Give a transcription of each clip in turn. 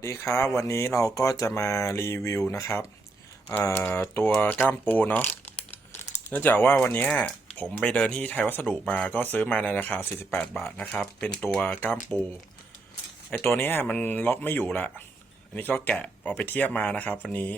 สวัสดีครับวันนี้เราก็จะมารีวิวนะครับตัวก้ามปูเนาะเนื่องจากว่าวันนี้ผมไปเดินที่ไทยวัสดุมาก็ซื้อมาในราคา 48 บาทนะครับ เป็นตัวก้ามปู ไอตัวนี้มันล็อกไม่อยู่ละอันนี้ก็แกะเอาไปเทียบมานะครับ วันนี้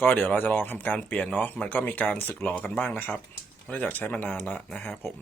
ก็เดี๋ยวเราจะลองทำการเปลี่ยนเนาะมันก็มีการสึกหลอกันบ้างนะครับเนื่องจากใช้มานานละนะฮะผม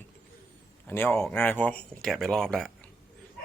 อันนี้เอาออกง่ายเพราะว่าผมแกะไปรอบแล้ว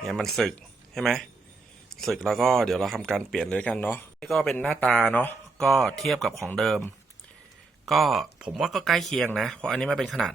เนี่ยมันสึกใช่ไหม ศึกแล้วก็เดี๋ยวเราทำการเปลี่ยนเลยกันเนาะนี่ก็เป็นหน้าตาเนาะก็เทียบกับของเดิม ก็ผมว่าก็ใกล้เคียงนะ เพราะอันนี้มันเป็นขนาด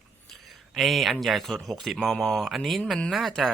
50ไออันใหญ่สุด60มม อันนี้มันน่าจะ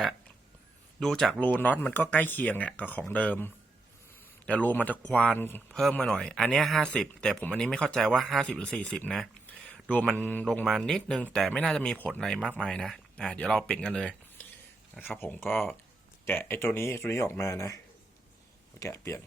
ดูจากรูน็อตมันก็ใกล้เคียงอะกับของเดิม แต่รูมันจะควานเพิ่มมาหน่อย อันเนี้ย50แต่ผมอันนี้ไม่เข้าใจว่า50หรือ40นะดูมันลงมานิดนึงแต่ไม่น่าจะมีผลอะไรมากมายนะอะเดี๋ยวเราเปลี่ยนกันเลยนะครับผมก็ แกะไอ้ตัวนี้ตัวนี้ออกมานะ แกะเปลี่ยน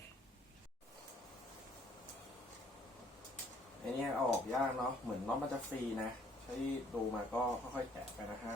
ไอ้นี่เอาออกยากเนาะ เหมือนน็อตมันจะฟรีนะใช้ดูมาก็ค่อยๆแกะไปนะฮะ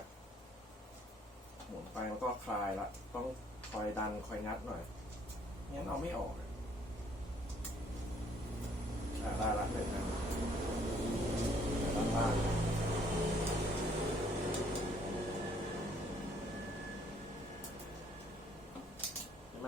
หมุนไปมันก็คลายละ ต้องคอยดันคอยงัดหน่อยงั้นเอาไม่ออกอะอะได้ละเลยนะด้านล่างนะ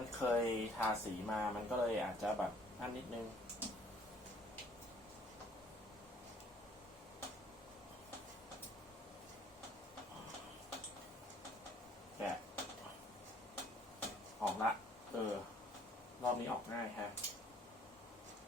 มันเคยทาสีมา มันก็เลยอาจจะแบบอันนิดนึง แกะออกละ เออ รอบนี้ออกง่ายฮะ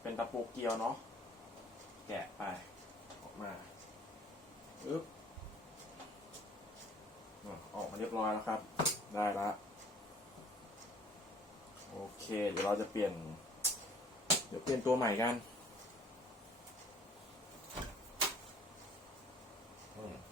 เป็นตะปูเกียวเนาะ แกะไป ออกมาอึ๊บอออกมาเรียบร้อยแล้วครับ ได้ละ โอเค เดี๋ยวเราจะเปลี่ยน เดี๋ยวเปลี่ยนตัวใหม่กัน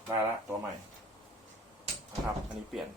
ได้ละตัวใหม่นะครับ อันนี้เปลี่ยน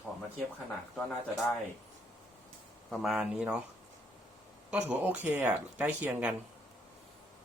ถอดมาเทียบขนาดก็น่าจะได้ ประมาณนี้เนาะก็ถือว่าโอเคอะ ใกล้เคียงกัน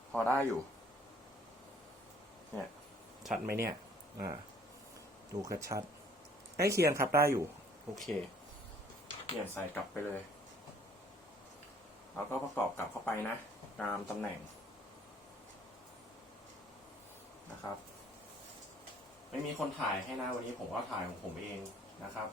พอได้อยู่ เนี่ย ชัดไหมเนี่ย อ่า ดูกระชัด ใกล้เคียงครับได้อยู่ โอเคเปลี่ยนใส่กลับไปเลย แล้วก็ประกอบกลับเข้าไปนะ ตามตำแหน่ง นะครับ ไม่มีคนถ่ายให้นะวันนี้ผมก็ถ่ายของผมเองนะครับ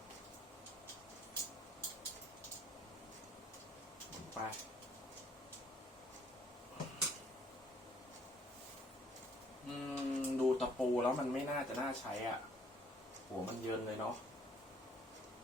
ไปดูตะปูแล้วมันไม่น่าจะน่าใช้อะ หัวมันเยินเลยเนาะ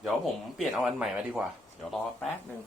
เดี๋ยวผมเปลี่ยนเอาอันใหม่มาดีกว่า เดี๋ยวรอแป๊บหนึ่ง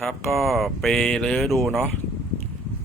ครับก็ไปรื้อดูเนาะ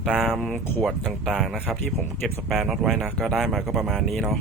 ตามขวดต่างๆนะครับ ที่ผมเก็บสแปร์น็อตไว้นะ ก็ได้มาก็ประมาณนี้เนาะ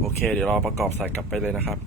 โอเค เดี๋ยวรอประกอบใส่กลับไปเลยนะครับ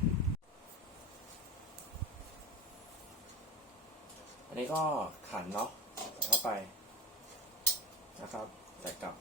อันนี้ก็ขันเนาะใส่เข้าไปนะครับใส่กลับ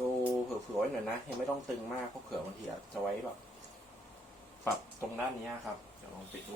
ดูเผื่อๆไว้หน่อยนะ ยังไม่ต้องตึงมากเพราะเผื่อบางทีอาจจะไว้แบบปรับตรงด้านนี้ครับ เดี๋ยวลองปิดดู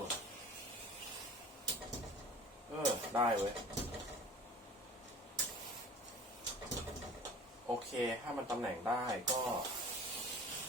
เออ ได้เว้ย โอเค ถ้ามันตำแหน่งได้ก็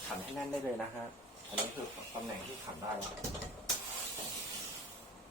ขันให้แน่นได้เลยนะฮะ อันนี้คือตำแหน่งที่ขันได้แล้ว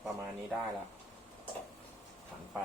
ประมาณนี้ได้แล้วขันไป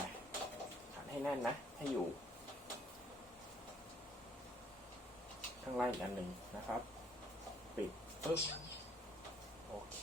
ขันให้แน่นนะ ให้อยู่ ข้างล่างอีกอันหนึ่งนะครับ ปิดปึ๊บโอเค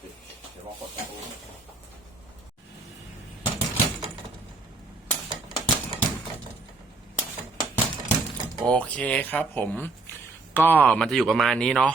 ปิดเดี๋ยวลองกดประตูโอเคครับผมก็มันจะอยู่ประมาณนี้เนาะ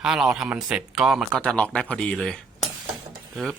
ถ้าเราทำมันเสร็จก็มันก็จะล็อกได้พอดีเลยปึ๊บ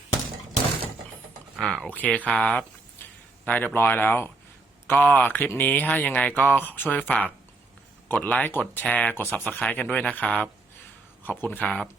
อ่าโอเคครับ ได้เรียบร้อยแล้ว ก็คลิปนี้ถ้ายังไงก็ช่วยฝากกดไลค์ กดแชร์ กด Subscribe กันด้วยนะครับ ขอบคุณครับ